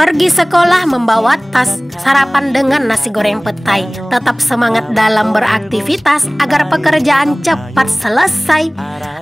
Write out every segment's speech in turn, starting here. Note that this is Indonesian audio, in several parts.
Pergi sekolah membawa tas, sarapan dengan nasi goreng petai. Tetap semangat dalam beraktivitas agar pekerjaan cepat selesai.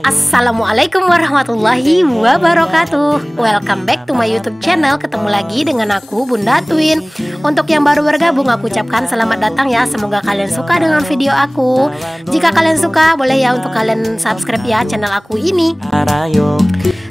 Assalamualaikum warahmatullahi wabarakatuh. Welcome back to my YouTube channel. Ketemu lagi dengan aku Bunda Twin. Untuk yang baru bergabung aku ucapkan selamat datang ya. Semoga kalian suka dengan video aku. Jika kalian suka boleh ya untuk kalian subscribe ya channel aku ini.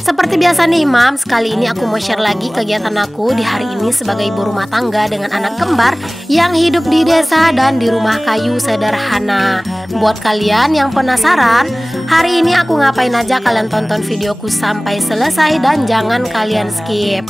Seperti biasa nih Mam, sekali ini aku mau share lagi kegiatan aku di hari ini sebagai ibu rumah tangga dengan anak kembar yang hidup di desa dan di rumah kayu sederhana. Buat kalian yang penasaran, hari ini aku ngapain aja kalian tonton videoku sampai selesai dan jangan kalian skip.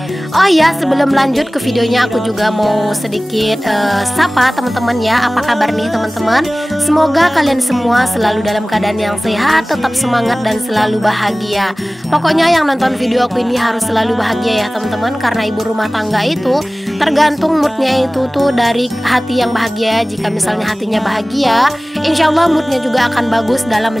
Oh ya, sebelum lanjut ke videonya aku juga mau sedikit uh, sapa teman-teman ya. Apa kabar nih teman-teman? Semoga kalian semua selalu dalam keadaan yang sehat, tetap semangat dan selalu bahagia. Pokoknya yang nonton video aku ini harus selalu bahagia ya teman-teman karena ibu rumah tangga itu tergantung moodnya itu tuh dari hati yang bahagia. Jika misalnya hatinya bahagia, insya Allah moodnya juga akan bagus dalam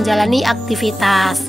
menjalani aktivitas.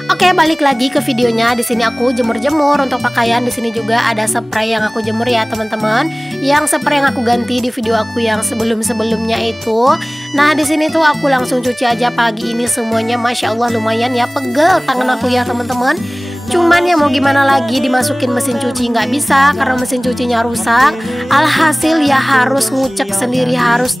Oke, balik lagi ke videonya. Di sini aku jemur-jemur untuk pakaian. Di sini juga ada spray yang aku jemur ya, teman-teman. Yang spray yang aku ganti di video aku yang sebelum-sebelumnya itu. Nah, di sini tuh aku langsung cuci aja pagi ini semuanya. Masya Allah lumayan ya, pegel tangan aku ya, teman-teman. Cuman ya mau gimana lagi dimasukin mesin cuci nggak bisa karena mesin cucinya rusak. Alhasil ya harus ngucek sendiri, harus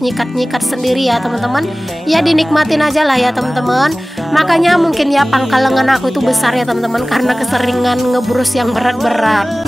nyikat-nyikat sendiri ya teman-teman. Ya dinikmatin aja lah ya teman-teman. Makanya mungkin ya pangkal lengan aku itu besar ya teman-teman karena keseringan ngebrus yang berat-berat.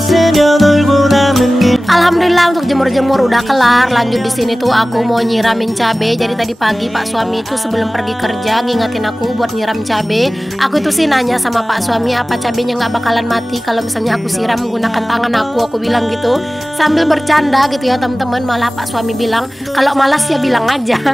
Alhamdulillah untuk jemur-jemur udah kelar. Lanjut di sini tuh aku mau nyiramin cabe. Jadi tadi pagi Pak suami itu sebelum pergi kerja ngingetin aku buat nyiram cabe. Aku itu sih nanya sama Pak suami apa cabenya nggak bakalan mati kalau misalnya aku siram menggunakan tangan aku? Aku bilang gitu. Sambil bercanda gitu ya teman-teman. Malah pak suami bilang kalau malas ya bilang aja.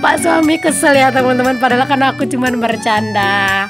Pak suami kesel ya teman-teman. Padahal kan aku cuman bercanda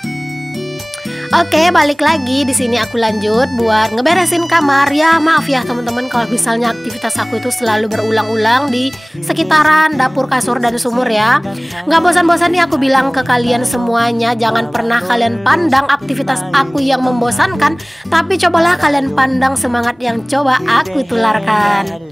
Oke, balik lagi di sini aku lanjut buat ngeberesin kamar. Ya, maaf ya teman-teman kalau misalnya aktivitas aku itu selalu berulang-ulang di sekitaran dapur, kasur dan sumur ya. Nggak bosan-bosan nih aku bilang ke kalian semuanya, jangan pernah kalian pandang aktivitas aku yang membosankan, tapi cobalah kalian pandang semangat yang coba aku tularkan.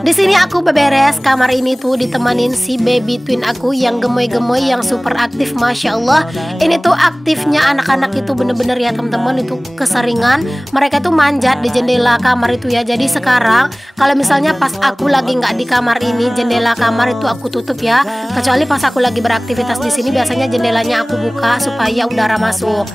Di sini aku beberes kamar ini tuh ditemanin si baby twin aku yang gemoy-gemoy yang super aktif Masya Allah. Ini tuh aktifnya anak-anak itu bener-bener ya teman-teman itu keseringan Mereka tuh manjat di jendela kamar itu ya. Jadi sekarang kalau misalnya pas aku lagi nggak di kamar ini jendela kamar itu aku tutup ya. Kecuali pas aku lagi beraktivitas di sini biasanya jendelanya aku buka supaya udara masuk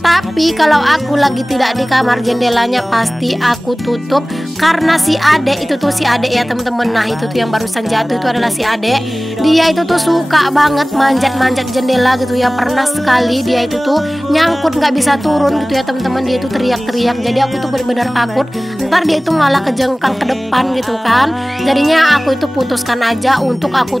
tapi kalau aku lagi tidak di kamar jendelanya pasti aku tutup karena si adek itu tuh si adek ya teman-teman. Nah itu tuh yang barusan jatuh itu adalah si adek. Dia itu tuh suka banget manjat-manjat jendela gitu ya. Pernah sekali dia itu tuh nyangkut nggak bisa turun gitu ya teman-teman. Dia itu teriak-teriak. Jadi aku tuh benar-benar takut. Ntar dia itu malah kejengkang ke depan gitu kan. Jadinya aku itu putuskan aja untuk aku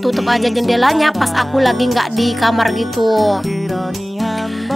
tutup aja jendelanya pas aku lagi nggak di kamar gitu.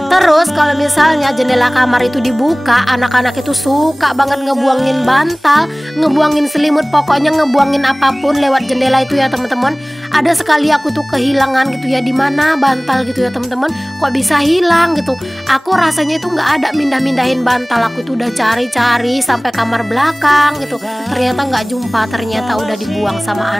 Terus kalau misalnya jendela kamar itu dibuka, anak-anak itu suka banget ngebuangin bantal, ngebuangin selimut, pokoknya ngebuangin apa pun lewat jendela itu ya teman-teman. Ada sekali aku tuh kehilangan gitu ya di mana bantal gitu ya teman-teman. Kok bisa hilang gitu? Aku rasanya itu nggak ada mindah-mindahin bantal. Aku tuh udah cari-cari sampai kamar belakang gitu. Ternyata nggak jumpa. Ternyata udah dibuang sama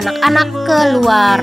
anak-anak keluar.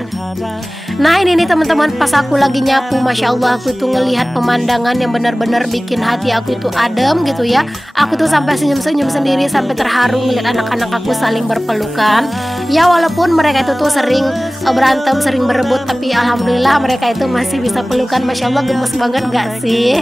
Nah ini nih teman-teman. Pas aku lagi nyapu Masya Allah aku tuh ngelihat pemandangan yang benar-benar bikin hati aku itu adem gitu ya. Aku tuh sampai senyum-senyum sendiri sampai terharu ngeliat anak-anak aku saling berpelukan. Ya walaupun mereka itu tuh sering uh, berantem, sering berebut Tapi Alhamdulillah mereka itu masih bisa pelukan. Masya Allah gemes banget gak sih?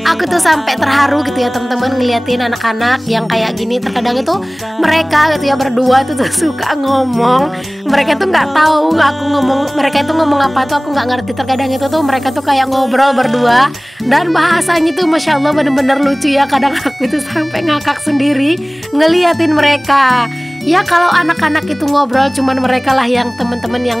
Aku tuh sampai terharu gitu ya teman-teman ngeliatin anak-anak yang kayak gini. Terkadang itu mereka gitu ya berdua tuh, tuh suka ngomong. Mereka tuh nggak tahu aku ngomong mereka itu ngomong apa tuh aku nggak ngerti. Terkadang itu tuh mereka tuh kayak ngobrol berdua. Dan bahasanya tuh masya Allah bener-bener lucu ya. Kadang aku itu sampai ngakak sendiri ngeliatin mereka. Ya kalau anak-anak itu ngobrol cuman mereka lah yang teman-teman yang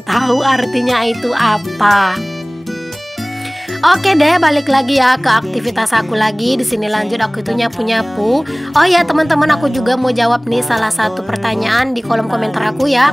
tahu artinya itu apa. Oke deh, balik lagi ya ke aktivitas aku lagi. Di sini lanjut aku itu nyapu-nyapu. Oh ya, teman-teman aku juga mau jawab nih salah satu pertanyaan di kolom komentar aku ya.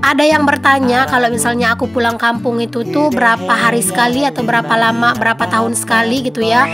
Ada yang bertanya kalau misalnya aku pulang kampung itu tuh berapa hari sekali atau berapa lama, berapa tahun sekali gitu ya.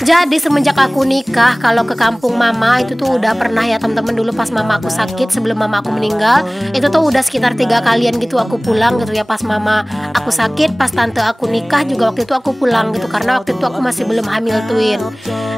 Jadi semenjak aku nikah kalau ke kampung mama itu tuh udah pernah ya teman-teman dulu pas mama aku sakit sebelum mama aku meninggal itu tuh udah sekitar tiga kalian gitu aku pulang gitu ya pas mama aku sakit pas tante aku nikah juga waktu itu aku pulang gitu karena waktu itu aku masih belum hamil twin.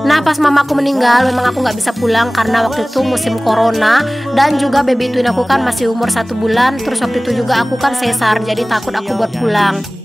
Nah pas mama aku meninggal memang aku nggak bisa pulang karena waktu itu musim corona dan juga baby twin aku kan masih umur satu bulan terus waktu itu juga aku kan sesar jadi takut aku buat pulang.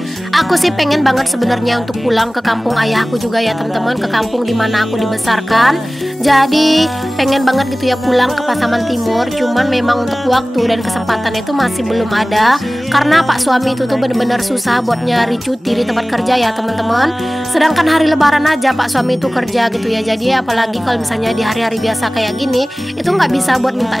Aku sih pengen banget sebenarnya untuk pulang ke kampung ayahku juga ya teman-teman ke kampung di mana aku dibesarkan. Jadi pengen banget gitu ya pulang ke Pasaman Timur. Cuman memang untuk waktu dan kesempatan itu masih belum ada karena pak suami itu tuh bener-bener susah buat nyari cuti di tempat kerja ya teman-teman. Sedangkan hari Lebaran aja pak suami itu kerja gitu ya. Jadi apalagi kalau misalnya di hari-hari biasa kayak gini itu nggak bisa buat minta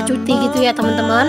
cuti gitu ya teman-teman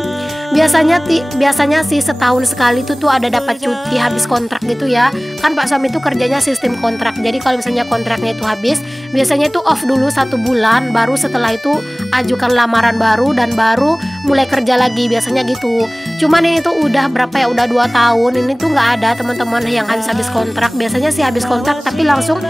biasanya ti, biasanya sih setahun sekali tuh tuh ada dapat cuti habis kontrak gitu ya. Kan pak suami itu kerjanya sistem kontrak. Jadi kalau misalnya kontraknya itu habis biasanya itu off dulu satu bulan baru setelah itu ajukan lamaran baru dan baru mulai kerja lagi biasanya gitu cuman ini tuh udah berapa ya udah dua tahun. Ini tuh nggak ada teman-teman yang habis habis kontrak. Biasanya sih habis kontrak tapi langsung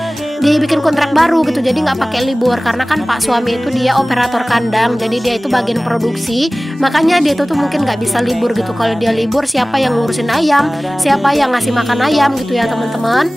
dibikin kontrak baru gitu. Jadi nggak pakai libur karena kan pak suami itu dia operator kandang. Jadi dia itu bagian produksi. Makanya dia itu tuh mungkin nggak bisa libur gitu. Kalau dia libur siapa yang ngurusin ayam? Siapa yang ngasih makan ayam gitu ya teman-teman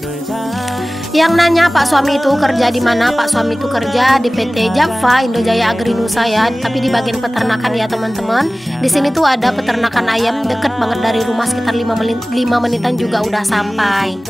yang nanya Pak suami itu kerja di mana? Pak suami itu kerja di PT Java Indojaya Agrinusa ya, tapi di bagian peternakan ya teman-teman. Di sini tuh ada peternakan ayam deket banget dari rumah sekitar 5 menit 5 menitan juga udah sampai.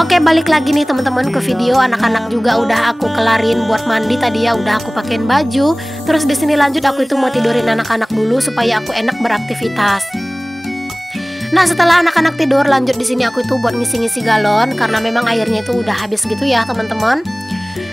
Oke balik lagi nih teman-teman ke video anak-anak juga udah aku kelarin buat mandi tadi ya udah aku pakein baju terus di sini lanjut aku itu mau tidurin anak-anak dulu supaya aku enak beraktivitas. Nah setelah anak-anak tidur lanjut di sini aku itu buat ngisi-ngisi galon karena memang airnya itu udah habis gitu ya teman-teman.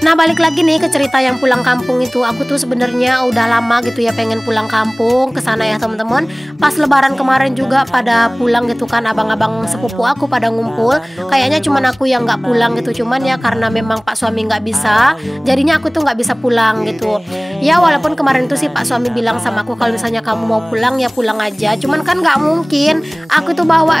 Nah balik lagi nih ke cerita yang pulang kampung itu. Aku tuh sebenarnya udah lama gitu ya pengen pulang kampung ke sana ya teman-teman. Pas lebaran kemarin juga pada pulang gitu kan Abang-abang sepupu aku pada ngumpul. Kayaknya cuman aku yang nggak pulang gitu Cuman ya karena memang pak suami nggak bisa Jadinya aku tuh nggak bisa pulang gitu. Ya walaupun kemarin tuh sih pak suami bilang sama aku Kalau misalnya kamu mau pulang ya pulang aja. Cuman kan nggak mungkin. Aku tuh bawa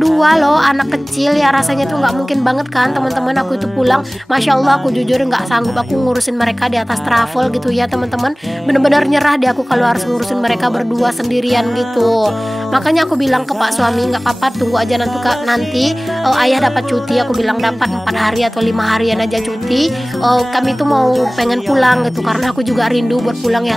dua loh anak kecil ya rasanya tuh nggak mungkin banget kan teman-teman. Aku itu pulang Masya Allah aku jujur nggak sanggup aku ngurusin mereka di atas travel gitu ya teman-teman. Bener-bener nyerah di aku kalau harus ngurusin mereka berdua sendirian gitu. Makanya aku bilang ke pak suami nggak apa-apa tunggu aja nanti nanti oh, ayah dapat cuti. Aku bilang dapat empat hari atau lima harian aja cuti. Oh, kami tuh mau pengen pulang gitu karena aku juga rindu buat pulang ya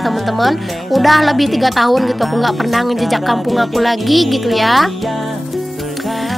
teman-teman. Udah lebih tiga tahun gitu aku nggak pernah ngejejak kampung aku lagi gitu ya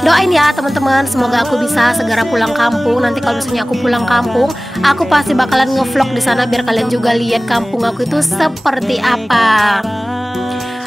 doain ya teman-teman semoga aku bisa segera pulang kampung nanti kalau misalnya aku pulang kampung aku pasti bakalan ngevlog di sana biar kalian juga lihat kampung aku itu seperti apa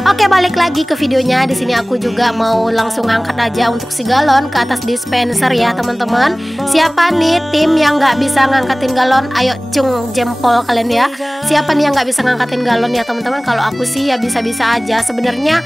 Oke balik lagi ke videonya di sini aku juga mau langsung angkat aja untuk si galon ke atas dispenser ya teman-teman. Siapa nih tim yang nggak bisa ngangkatin galon? Ayo cung jempol kalian ya. Siapa nih yang nggak bisa ngangkatin galon ya teman-teman? Kalau aku sih ya bisa-bisa aja. Sebenarnya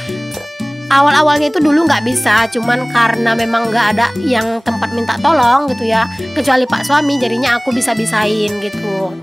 awal-awalnya itu dulu nggak bisa cuman karena memang nggak ada yang tempat minta tolong gitu ya kecuali pak suami jadinya aku bisa bisain gitu.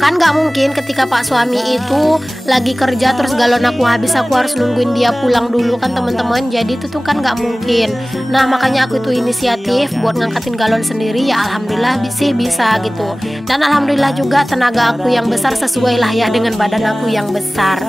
Kan nggak mungkin ketika pak suami itu lagi kerja terus galon aku habis aku harus nungguin dia pulang dulu kan teman-teman. Jadi itu tuh kan nggak mungkin. Nah makanya aku itu inisiatif buat ngangkatin galon sendiri. Ya alhamdulillah sih bisa gitu. Dan alhamdulillah juga tenaga aku yang besar sesuai lah ya dengan badan aku yang besar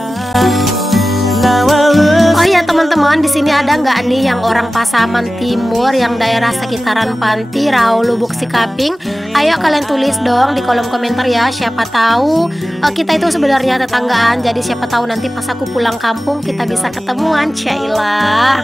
Oh ya teman-teman, di sini ada nggak nih yang orang Pasaman Timur yang daerah sekitaran Panti, Rau, Lubuk Sikaping? Ayo kalian tulis dong di kolom komentar ya. Siapa tahu uh, kita itu sebenarnya tetanggaan. Jadi siapa tahu nanti pas aku pulang kampung kita bisa ketemuan, Cailah.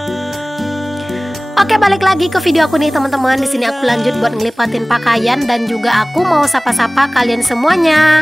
Oke balik lagi ke video aku nih teman-teman. Di sini aku lanjut buat ngelipatin pakaian dan juga aku mau sapa-sapa kalian semuanya.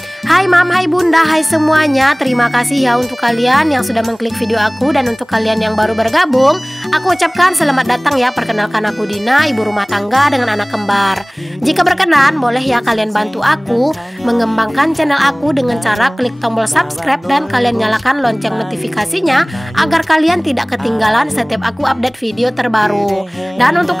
Hai mam, hai bunda, hai semuanya. Terima kasih ya untuk kalian yang sudah mengklik video aku Dan untuk kalian yang baru bergabung Aku ucapkan selamat datang ya Perkenalkan aku Dina, ibu rumah tangga dengan anak kembar Jika berkenan, boleh ya kalian bantu aku Mengembangkan channel aku dengan cara klik tombol subscribe Dan kalian nyalakan lonceng notifikasinya Agar kalian tidak ketinggalan setiap aku update video terbaru Dan untuk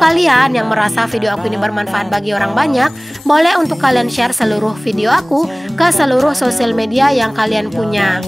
kalian yang merasa video aku ini bermanfaat bagi orang banyak Boleh untuk kalian share seluruh video aku ke seluruh sosial media yang kalian punya.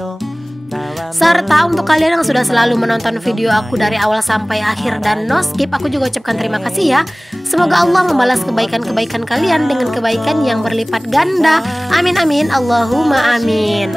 Serta untuk kalian yang sudah selalu menonton video aku dari awal sampai akhir dan no skip Aku juga ucapkan terima kasih ya. Semoga Allah membalas kebaikan-kebaikan kalian dengan kebaikan yang berlipat ganda. Amin amin. Allahumma amin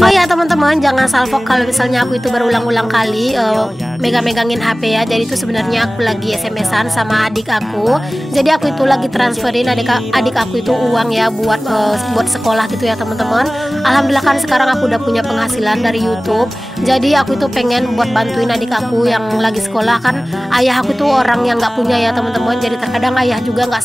Oh ya teman-teman jangan salfok kalau misalnya aku itu berulang-ulang kali uh, megang-megangin HP ya. Jadi itu sebenarnya aku lagi SMS-an sama adik aku. Jadi aku itu lagi transferin adik adik aku itu uang ya buat uh, buat sekolah gitu ya teman-teman. Alhamdulillah kan sekarang aku udah punya penghasilan dari YouTube. Jadi aku itu pengen buat bantuin adik aku yang lagi sekolah kan. Ayah aku itu orang yang nggak punya ya teman-teman. Jadi terkadang ayah juga nggak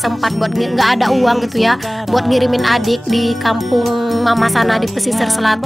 sempat buat nggak ada uang gitu ya Buat ngirimin adik di kampung mama sana di pesisir selatan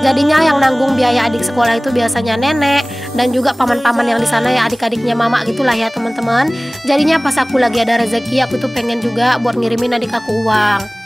Jadinya yang nanggung biaya adik sekolah itu biasanya nenek dan juga paman-paman yang di sana ya adik-adiknya mama gitulah ya teman-teman. Jadinya pas aku lagi ada rezeki aku tuh pengen juga buat ngirimin adik aku uang.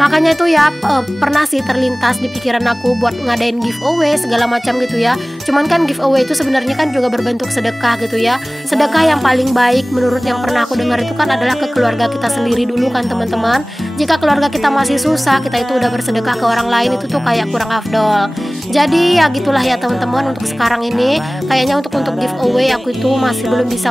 Makanya itu ya uh, pernah sih terlintas di pikiran aku buat ngadain giveaway segala macam gitu ya. Cuman kan giveaway itu sebenarnya kan juga berbentuk sedekah gitu ya. Sedekah yang paling baik menurut yang pernah aku dengar itu kan adalah ke keluarga kita sendiri dulu kan teman-teman. Jika keluarga kita masih susah, kita itu udah bersedekah ke orang lain itu tuh kayak kurang afdol. Jadi ya gitulah ya teman-teman untuk sekarang ini kayaknya untuk untuk giveaway aku itu masih belum bisa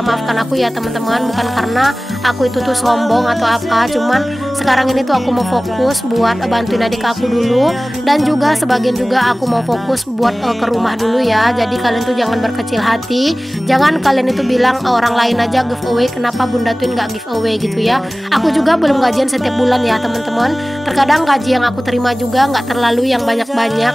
maafkan aku ya teman-teman bukan karena aku itu tuh sombong atau apa, cuman sekarang ini tuh aku mau fokus buat bantuin adik aku dulu. Dan juga sebagian juga aku mau fokus buat uh, ke rumah dulu ya. Jadi kalian tuh jangan berkecil hati. Jangan kalian itu bilang uh, orang lain aja giveaway kenapa bunda tuh nggak giveaway gitu ya. Aku juga belum gajian setiap bulan ya teman-teman. Terkadang gaji yang aku terima juga nggak terlalu yang banyak-banyak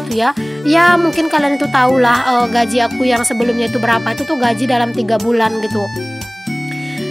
gitu ya. Ya mungkin kalian itu tahu lah uh, gaji aku yang sebelumnya itu berapa. Itu tuh gaji dalam tiga bulan gitu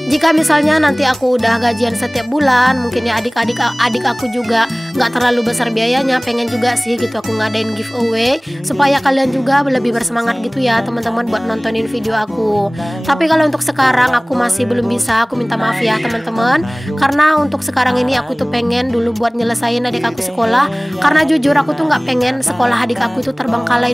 jika misalnya nanti aku udah gajian setiap bulan mungkin ya adik-adik adik aku juga nggak terlalu besar biayanya pengen juga sih gitu aku ngadain giveaway supaya kalian juga lebih bersemangat gitu ya teman-teman buat nontonin video aku. Tapi kalau untuk sekarang aku masih belum bisa aku minta maaf ya teman-teman. Karena untuk sekarang ini aku tuh pengen dulu buat nyelesain adik aku sekolah. Karena jujur aku tuh nggak pengen sekolah adik aku itu terbengkalai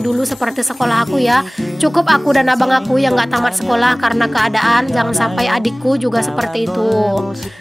dulu seperti sekolah aku ya. Cukup aku dan abang aku yang nggak tamat sekolah karena keadaan jangan sampai adikku juga seperti itu.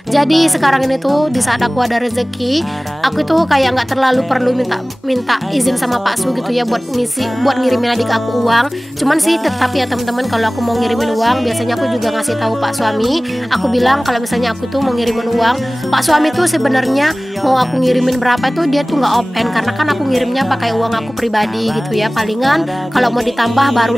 Jadi sekarang ini tuh di saat aku ada rezeki aku itu kayak nggak terlalu perlu minta minta izin sama Pak Su gitu ya buat ngisi buat ngirimin adik aku uang. Cuman sih tetap ya teman-teman kalau aku mau ngirimin uang biasanya aku juga ngasih tahu Pak suami. Aku bilang kalau misalnya aku tuh mau ngirimin uang Pak suami tuh sebenarnya mau aku ngirimin berapa itu dia tuh nggak open. Karena kan aku ngirimnya pakai uang aku pribadi gitu ya. Palingan kalau mau ditambah baru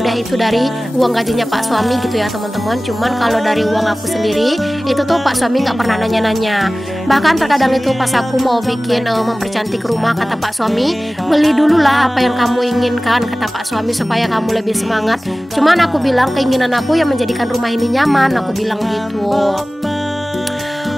deh itu dari uang gajinya Pak suami gitu ya teman-teman. Cuman kalau dari uang aku sendiri itu tuh pak suami nggak pernah nanya-nanya. Bahkan terkadang itu pas aku mau bikin uh, mempercantik rumah kata pak suami. Beli dulu lah apa yang kamu inginkan kata pak suami supaya kamu lebih semangat. Cuman aku bilang keinginan aku yang menjadikan rumah ini nyaman aku bilang gitu.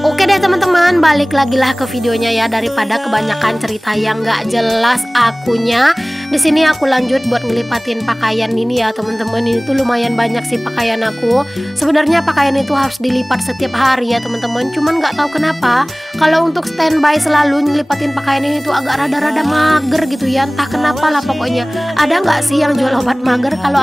Oke deh teman-teman, balik lagi lah ke videonya ya. Daripada kebanyakan cerita yang nggak jelas akunya. Di sini aku lanjut buat ngelipatin pakaian ini ya teman-teman. Ini tuh lumayan banyak sih pakaian aku. Sebenarnya pakaian itu harus dilipat setiap hari ya teman-teman. Cuman nggak tahu kenapa kalau untuk standby selalu ngelipatin pakaian ini tuh agak rada-rada mager gitu ya. Entah kenapa lah pokoknya. Ada nggak sih yang jual obat mager? Kalau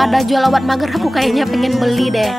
ada jual obat mager aku kayaknya pengen beli deh.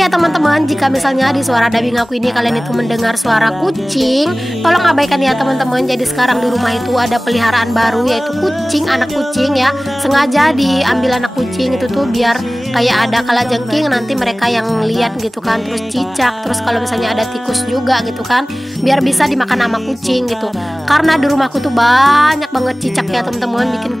Teman-teman, jika misalnya di suara dubbing aku ini kalian itu mendengar suara kucing, tolong abaikan ya teman-teman. Jadi sekarang di rumah itu ada peliharaan baru yaitu kucing, anak kucing ya. Sengaja diambil anak kucing itu tuh biar kayak ada kala jengking nanti mereka yang lihat gitu kan, terus cicak, terus kalau misalnya ada tikus juga gitu kan, biar bisa dimakan sama kucing gitu. Karena di rumahku tuh banyak banget cicak ya teman-teman, bikin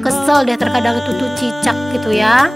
kesel deh terkadang itu tuh cicak gitu ya.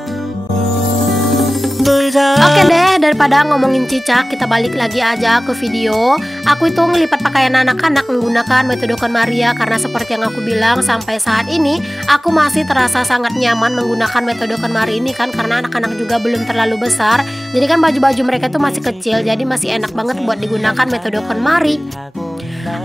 Oke deh, daripada ngomongin cicak, kita balik lagi aja ke video. Aku itu ngelipat pakaian anak-anak menggunakan metode KonMaria karena seperti yang aku bilang sampai saat ini aku masih terasa sangat nyaman menggunakan metode KonMari ini kan karena anak-anak juga belum terlalu besar. Jadi kan baju-baju mereka itu masih kecil, jadi masih enak banget buat digunakan metode KonMari.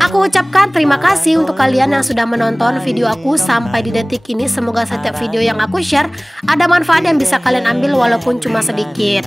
Aku ucapkan terima kasih untuk kalian yang sudah menonton video aku sampai di detik ini. Semoga setiap video yang aku share ada manfaat yang bisa kalian ambil walaupun cuma sedikit.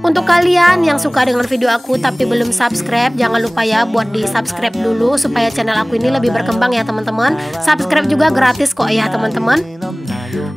Untuk kalian yang suka dengan video aku tapi belum subscribe, jangan lupa ya buat di subscribe dulu supaya channel aku ini lebih berkembang ya teman-teman. Subscribe juga gratis kok ya teman-teman.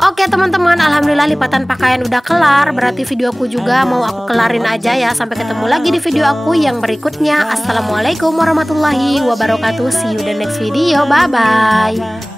Oke teman-teman, alhamdulillah lipatan pakaian udah kelar. Berarti videoku juga mau aku kelarin aja ya. Sampai ketemu lagi di video aku yang berikutnya. Assalamualaikum warahmatullahi wabarakatuh. See you the next video. Bye bye.